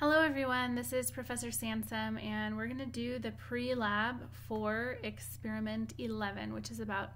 Hello everyone, this is Professor Sansom and we're going to do the pre-lab for experiment 11 which is about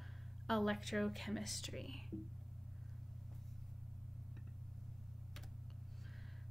electrochemistry.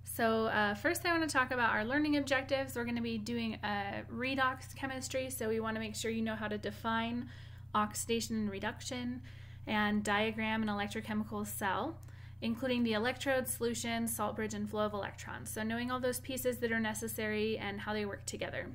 So uh, first I want to talk about our learning objectives. We're going to be doing a redox chemistry so we want to make sure you know how to define oxidation and reduction and diagram an electrochemical cell including the electrode, solution, salt bridge, and flow of electrons. So knowing all those pieces that are necessary and how they work together.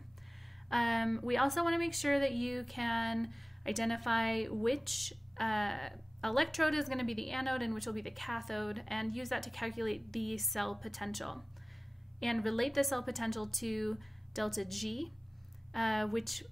Um, we also want to make sure that you can identify which uh, electrode is going to be the anode and which will be the cathode and use that to calculate the cell potential. And relate the cell potential to delta G, uh, which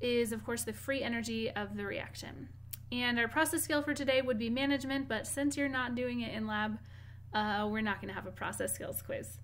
is of course the free energy of the reaction. And our process skill for today would be management, but since you're not doing it in lab, uh, we're not going to have a process skills quiz.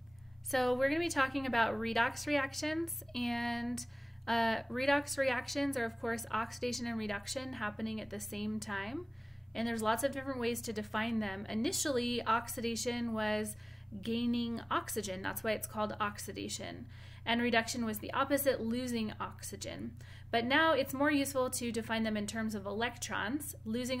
So we're going to be talking about redox reactions, and uh, redox reactions are, of course, oxidation and reduction happening at the same time. And there's lots of different ways to define them. Initially, oxidation was gaining oxygen. That's why it's called oxidation. And reduction was the opposite, losing oxygen. But now it's more useful to define them in terms of electrons. Losing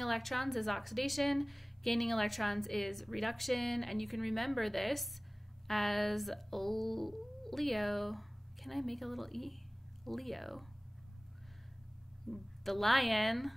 electrons is oxidation, gaining electrons is reduction, and you can remember this as Leo. Can I make a little E? Leo. The lion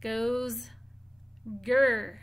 goes grr.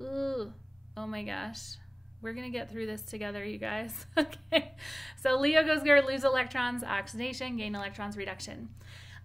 Ooh, oh my gosh. We're going to get through this together, you guys. okay. So Leo goes good, lose electrons, oxidation, gain electrons, reduction.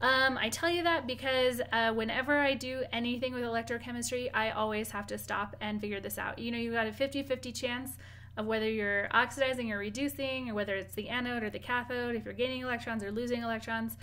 Um, I tell you that because uh, whenever I do anything with electrochemistry, I always have to stop and figure this out. You know, you've got a 50 50 chance of whether you're oxidizing or reducing, or whether it's the anode or the cathode, if you're gaining electrons or losing electrons.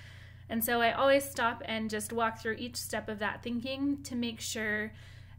And so I always stop and just walk through each step of that thinking to make sure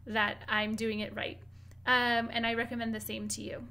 that I'm doing it right um, and I recommend the same to you.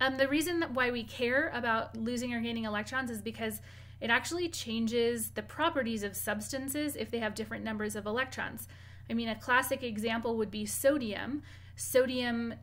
Um, the reason why we care about losing or gaining electrons is because it actually changes the properties of substances if they have different numbers of electrons. I mean, a classic example would be sodium. Sodium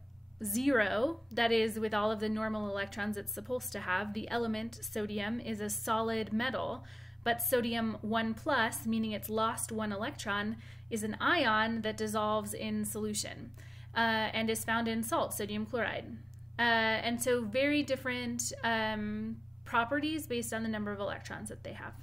zero, that is, with all of the normal electrons it's supposed to have, the element sodium is a solid metal, but sodium 1 plus, meaning it's lost one electron, is an ion that dissolves in solution uh, and is found in salt, sodium chloride. Uh, and so, very different um, properties based on the number of electrons that they have.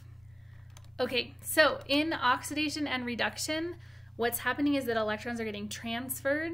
Okay, so in oxidation and reduction, what's happening is that electrons are getting transferred.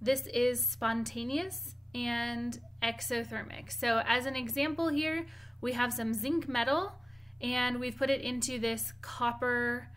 This is spontaneous and exothermic. So, as an example here, we have some zinc metal and we've put it into this copper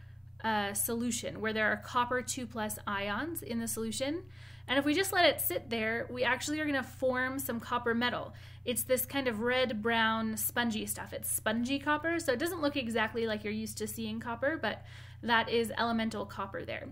uh, solution where there are copper 2 plus ions in the solution. And if we just let it sit there, we actually are going to form some copper metal. It's this kind of red, brown, spongy stuff. It's spongy copper, so it doesn't look exactly like you're used to seeing copper, but that is elemental copper there.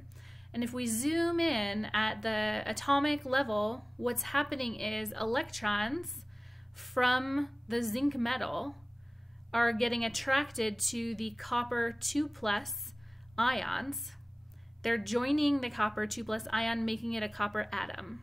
And if we zoom in at the atomic level, what's happening is electrons from the zinc metal are getting attracted to the copper 2 plus ions they're joining the copper 2 plus ion, making it a copper atom.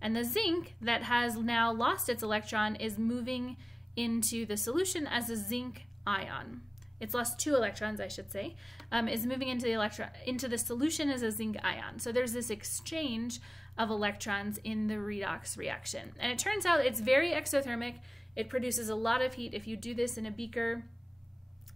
And the zinc that has now lost its electron is moving into the solution as a zinc ion. It's lost two electrons, I should say, um, is moving into the electron into the solution as a zinc ion. So there's this exchange of electrons in the redox reaction. And it turns out it's very exothermic. It produces a lot of heat. If you do this in a beaker,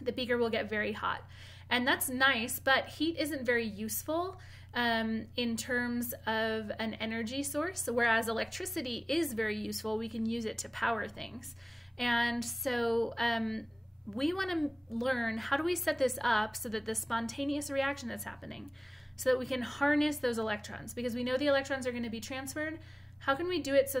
the beaker will get very hot. And that's nice, but heat isn't very useful um, in terms of an energy source, whereas electricity is very useful. We can use it to power things. And so um, we want to learn how do we set this up so that the spontaneous reaction that's happening, so that we can harness those electrons, because we know the electrons are going to be transferred. How can we do it so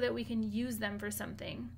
that we can use them for something?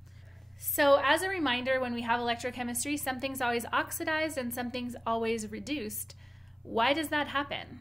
So, as a reminder, when we have electrochemistry, something's always oxidized and something's always reduced. Why does that happen?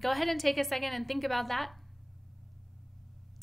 Go ahead and take a second and think about that.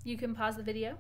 You can pause the video.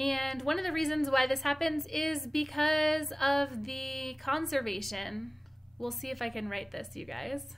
And one of the reasons why this happens is because of the conservation. We'll see if I can write this, you guys.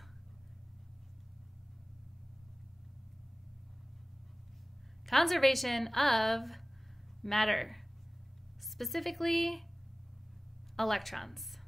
Conservation of matter, specifically electrons.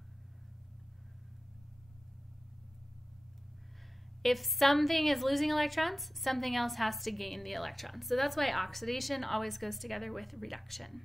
If something is losing electrons, something else has to gain the electrons. So that's why oxidation always goes together with reduction.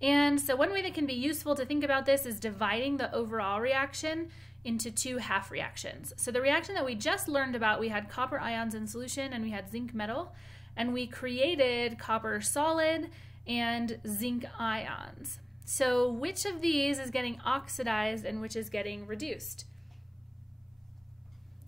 And so one way that can be useful to think about this is dividing the overall reaction into two half reactions. So the reaction that we just learned about, we had copper ions in solution and we had zinc metal, and we created copper solid and zinc ions. So which of these is getting oxidized and which is getting reduced?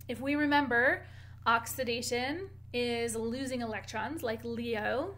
If we remember, oxidation is losing electrons, like Leo.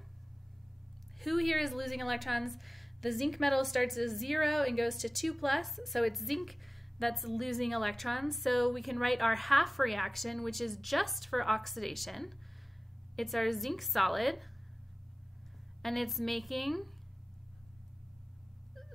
Who here is losing electrons? The zinc metal starts as zero and goes to two plus, so it's zinc that's losing electrons. So we can write our half reaction, which is just for oxidation. It's our zinc solid, and it's making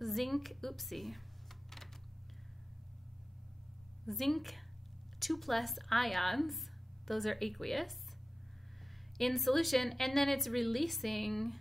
zinc, oopsie, zinc 2 plus ions, those are aqueous, in solution, and then it's releasing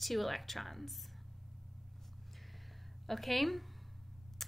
two electrons. Okay,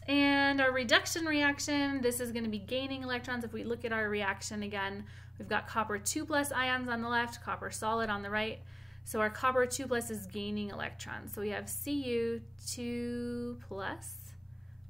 and our reduction reaction, this is going to be gaining electrons. If we look at our reaction again, we've got copper 2 plus ions on the left, copper solid on the right. So our copper 2 plus is gaining electrons. So we have Cu2 plus,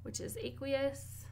which is aqueous,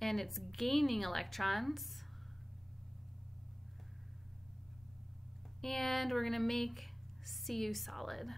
and it's gaining electrons. And we're going to make Cu solid.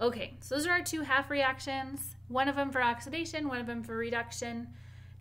Okay, so those are our two half reactions, one of them for oxidation, one of them for reduction.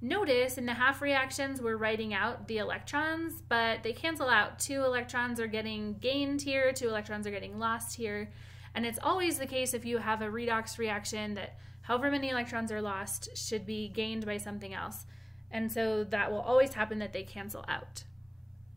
Notice in the half reactions, we're writing out the electrons, but they cancel out. Two electrons are getting gained here, two electrons are getting lost here. And it's always the case if you have a redox reaction that however many electrons are lost should be gained by something else. And so that will always happen that they cancel out.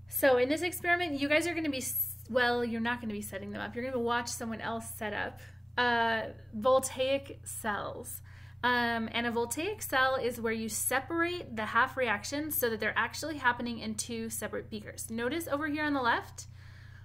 So in this experiment, you guys are going to be, well, you're not going to be setting them up. You're going to watch someone else set up uh, voltaic cells. Um, and a voltaic cell is where you separate the half reactions so that they're actually happening in two separate beakers. Notice over here on the left,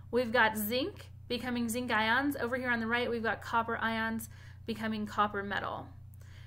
we've got zinc becoming zinc ions. Over here on the right, we've got copper ions becoming copper metal.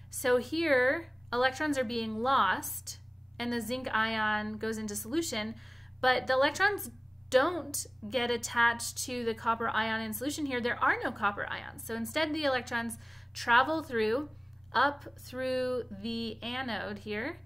So here, electrons are being lost and the zinc ion goes into solution, but the electrons don't get attached to the copper ion in solution here. There are no copper ions. So instead the electrons travel through, up through the anode here,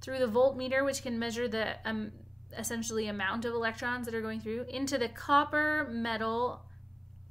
through the voltmeter, which can measure the um, essentially amount of electrons that are going through, into the copper metal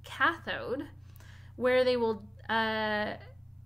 cathode, where they will uh,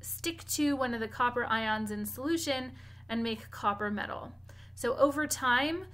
stick to one of the copper ions in solution and make copper metal. So over time,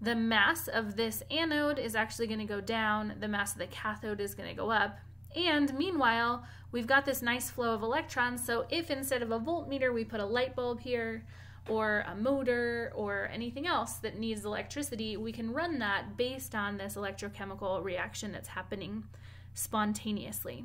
the mass of this anode is actually going to go down, the mass of the cathode is going to go up. And meanwhile, we've got this nice flow of electrons. So if instead of a voltmeter, we put a light bulb here, or a motor, or anything else that needs electricity, we can run that based on this electrochemical reaction that's happening spontaneously.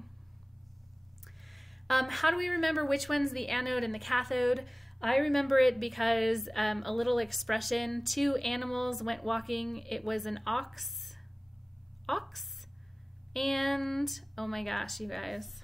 Um, how do we remember which one's the anode and the cathode? I remember it because um, a little expression, two animals went walking. It was an ox, ox, and oh my gosh, you guys.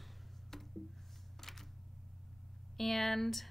And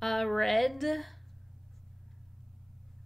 a red,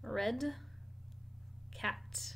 red cat.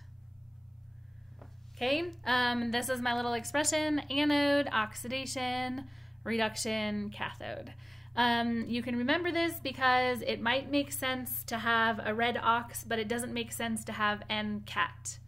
Okay, um, this is my little expression, anode, oxidation, reduction, cathode. Um, you can remember this because it might make sense to have a red ox, but it doesn't make sense to have an cat.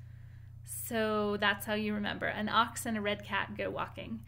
So that's how you remember. An ox and a red cat go walking.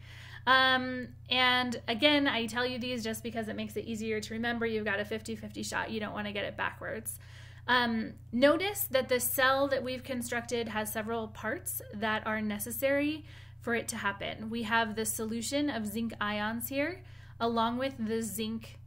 Um, and again, I tell you these just because it makes it easier to remember. You've got a 50-50 shot. You don't want to get it backwards. Um, notice that the cell that we've constructed has several parts that are necessary for it to happen. We have the solution of zinc ions here along with the zinc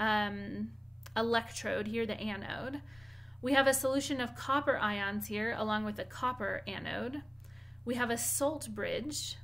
um, electrode here, the anode. We have a solution of copper ions here along with a copper anode. we have a salt bridge.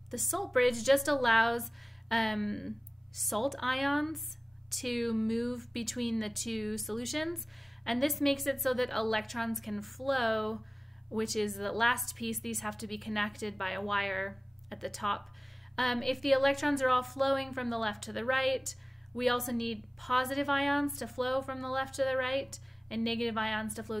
The salt bridge just allows um, salt ions to move between the two solutions, and this makes it so that electrons can flow, which is the last piece. These have to be connected by a wire at the top. Um, if the electrons are all flowing from the left to the right, we also need positive ions to flow from the left to the right and negative ions to flow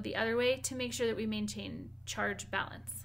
the other way to make sure that we maintain charge balance.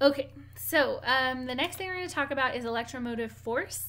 Okay, so um, the next thing we're going to talk about is electromotive force.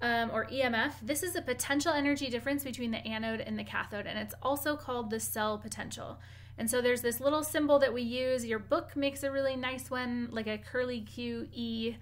Um, or EMF. This is a potential energy difference between the anode and the cathode, and it's also called the cell potential. And so there's this little symbol that we use. Your book makes a really nice one, like a curly Q E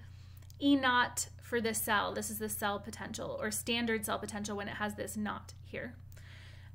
E naught for the cell. This is the cell potential or standard cell potential when it has this naught here.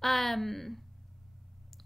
Um,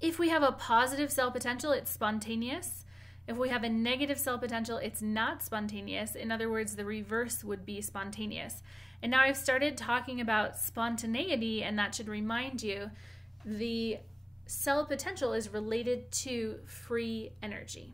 if we have a positive cell potential, it's spontaneous. If we have a negative cell potential, it's not spontaneous. In other words, the reverse would be spontaneous. And now I've started talking about spontaneity, and that should remind you the cell potential is related to free energy.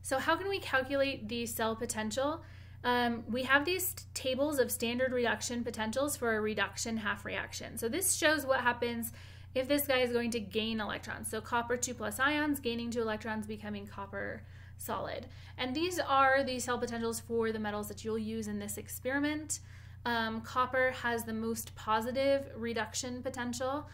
So, how can we calculate the cell potential? Um, we have these tables of standard reduction potentials for a reduction half reaction. So this shows what happens if this guy is going to gain electrons. So copper 2 plus ions, gaining 2 electrons, becoming copper solid. And these are the cell potentials for the metals that you'll use in this experiment. Um, copper has the most positive reduction potential.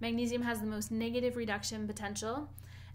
Magnesium has the most negative reduction potential.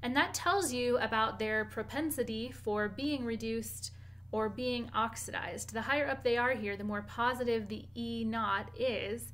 And that tells you about their propensity for being reduced or being oxidized. The higher up they are here, the more positive the E naught is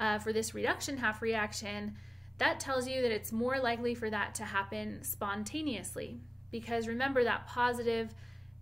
uh, for this reduction half reaction. That tells you that it's more likely for that to happen spontaneously because remember that positive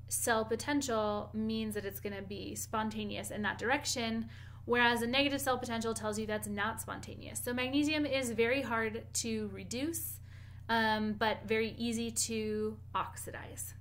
cell potential means that it's going to be spontaneous in that direction, whereas a negative cell potential tells you that's not spontaneous. So magnesium is very hard to reduce, um, but very easy to oxidize.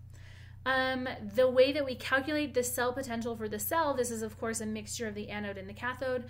Um, the way that we calculate the cell potential for the cell, this is of course a mixture of the anode and the cathode.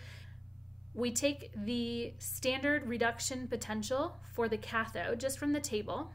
We take the standard reduction potential for the cathode just from the table,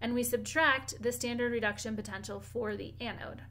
and we subtract the standard reduction potential for the anode.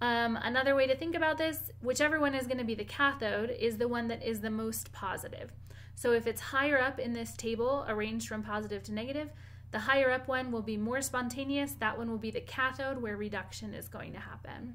Um, another way to think about this, whichever one is going to be the cathode, is the one that is the most positive. So if it's higher up in this table, arranged from positive to negative, the higher up one will be more spontaneous. That one will be the cathode where reduction is going to happen.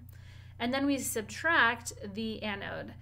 And then we subtract the anode.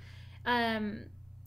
Um,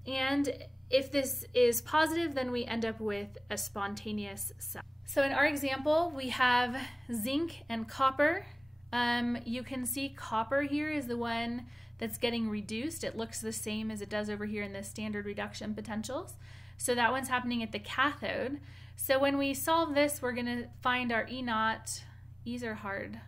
and if this is positive, then we end up with a spontaneous cell. So in our example, we have zinc and copper. Um, you can see copper here is the one that's getting reduced. It looks the same as it does over here in the standard reduction potentials. So that one's happening at the cathode. So when we solve this, we're going to find our E naught. E's are hard.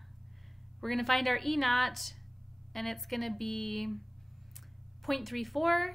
We're going to find our E naught, and it's going to be 0.34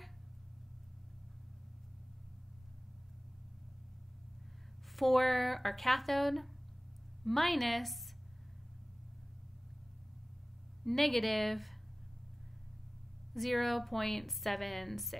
for our cathode minus negative 0.76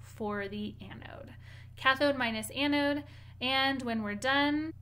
for the anode. Cathode minus anode, and when we're done,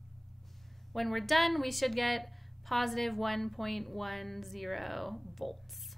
when we're done, we should get positive 1.10 volts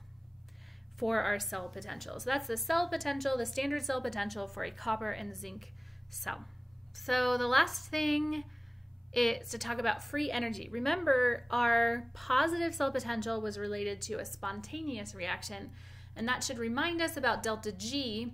for our cell potential. So that's the cell potential, the standard cell potential for a copper and zinc cell. So the last thing is to talk about free energy. Remember, our positive cell potential was related to a spontaneous reaction, and that should remind us about delta G,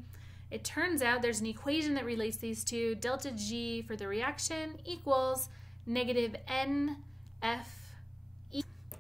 it turns out there's an equation that relates these two. Delta G for the reaction equals negative NF.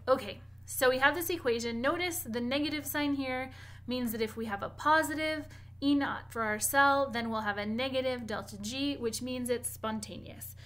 Okay, so we have this equation. Notice the negative sign here means that if we have a positive E naught for our cell, then we'll have a negative delta G, which means it's spontaneous.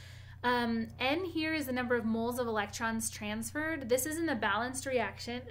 Um, N here is the number of moles of electrons transferred. This isn't a balanced reaction,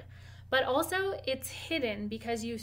but also it's hidden because you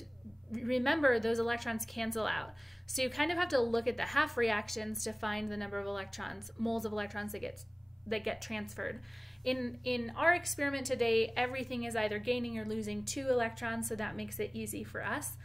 remember those electrons cancel out. So you kind of have to look at the half reactions to find the number of electrons, moles of electrons that get that get transferred. In in our experiment today, everything is either gaining or losing two electrons, so that makes it easy for us.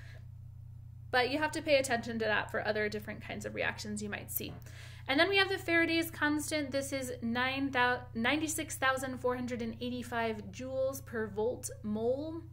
But you have to pay attention to that for other different kinds of reactions you might see. And then we have the Faraday's constant. This is 96,485 joules per volt mole.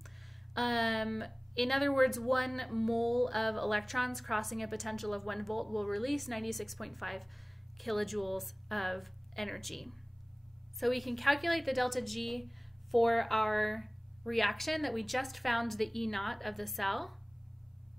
Um, in other words, one mole of electrons crossing a potential of one volt will release 96.5 kilojoules of energy. So we can calculate the delta G for our reaction that we just found the E naught of the cell,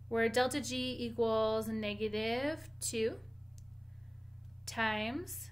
where delta G equals negative 2 times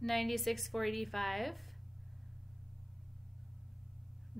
96,485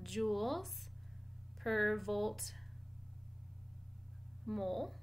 joules per volt mole.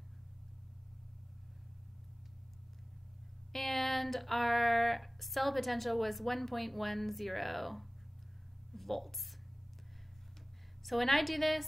And our cell potential was 1.10 volts. So when I do this,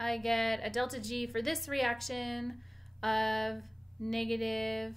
I get a delta G for this reaction of negative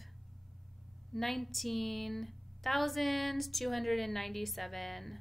19,297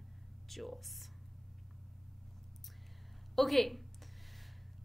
joules. Okay,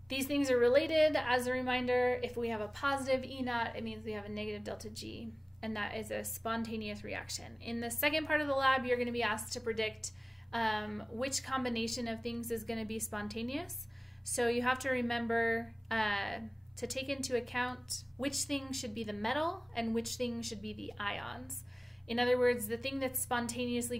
these things are related. As a reminder, if we have a positive E naught, it means we have a negative delta G, and that is a spontaneous reaction. In the second part of the lab, you're going to be asked to predict um, which combination of things is going to be spontaneous. So you have to remember uh, to take into account which thing should be the metal and which thing should be the ions. In other words, the thing that's spontaneously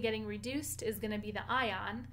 getting reduced is going to be the ion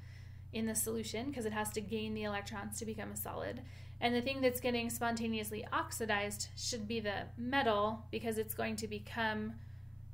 in the solution because it has to gain the electrons to become a solid. And the thing that's getting spontaneously oxidized should be the metal because it's going to become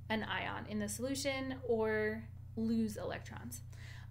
an ion in the solution or lose electrons.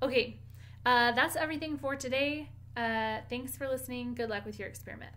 Okay, uh, that's everything for today. Uh, thanks for listening. Good luck with your experiment.